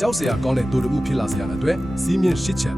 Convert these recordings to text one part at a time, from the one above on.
ကြောက်စရာကောင်းတဲ့သူတို့ဖြစ်လာစေရတဲ့အတွက်စီးမြင့်ရှစ်ချက်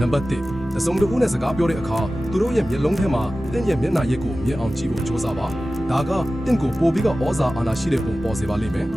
နံပါတ်1တစုံတစ်ဦးနဲ့စကားပြောတဲ့အခါသူတို့ရဲ့မျက်လုံးထဲမှာတင့်ရဲ့မျက်နှာရစ်ကိုမြင်အောင်ကြည့်ဖို့ကြိုးစားပါဒါကတင့်ကိုပိုပြီးတော့ဩဇာအာဏာရှိတဲ့ပုံပေါ်စေပါလိမ့်မယ်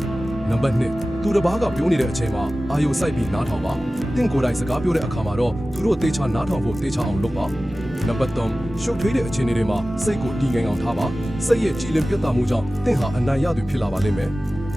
နံပါတ်2သူတစ်ပါးကပြောနေတဲ့အချိန်မှာအာယုစိုက်ပြီးနားထောင်ပါတင့်ကိုယ်တိုင်စကားပြောတဲ့အခါမှာတော့သူတို့တေချာနားထောင်ဖို့တေချာအောင်လုပ်ပါနံပါတ်3ရှုပ်ထွေးတဲ့အခြေအနေတွေမှာစိတ်ကိုတည်ငြိမ်အောင်ထားပါစိတ်ရဲ့ကြည်လင်ပြတ်သားမှုကြောင့်တင့်ဟာအနိုင်ရသူဖြစ်လာပါလိမ့်မယ်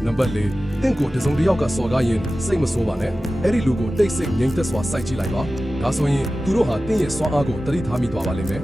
နံပါတ်4တင့်ကိုတစုံတစ်ယောက်ကစော်ကားရင်စိတ်မဆိုးပါနဲ့အဲ့ဒီလူကိုတိတ်ဆိတ်ငြိမ်သက်စွာစိုက်ကြည့်လိုက်ပါဒါဆိုရင်သူတို့ဟာတင့်ရဲ့စွမ်းအားကိုတတိထားမိသွားပါလိမ့်မယ်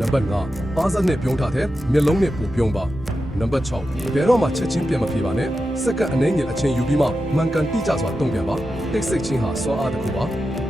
နံပါတ်5အားစက်နဲ့ပြုံးထားတဲ့မျက်လုံးနဲ့ပိုပြုံးပါနံပါတ်6ဘယ်တော့မှချက်ချင်းပြန်မပြေပါနဲ့စက္ကန့်အနည်းငယ်အချိန်ယူပြီးမှမှန်ကန်တိကျစွာတုံ့ပြန်ပါတိတ်ဆိတ်ခြင်းဟာစွမ်းအားတစ်ခုပါ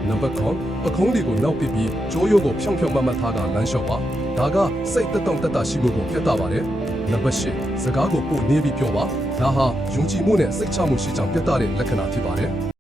နံပါတ်9ပခုံးတွေကိုနောက်ပစ်ပြီးကြိုးရိုးကိုဖြောင်းဖြောင်းမတ်မတ်ထားကလမ်းလျှောက်ပါဒါကစိတ်တက်တောင့်တက်တာရှိမှုကိုပြတ်တာပါတယ် နံပါတ်10စကားကိုပို့နေပြီးပြောပါဒါဟာယုံကြည်မှုနဲ့စိတ်ချမှုရှိကြောင်းပြတ်တဲ့လက္ခဏာဖြစ်ပါတယ်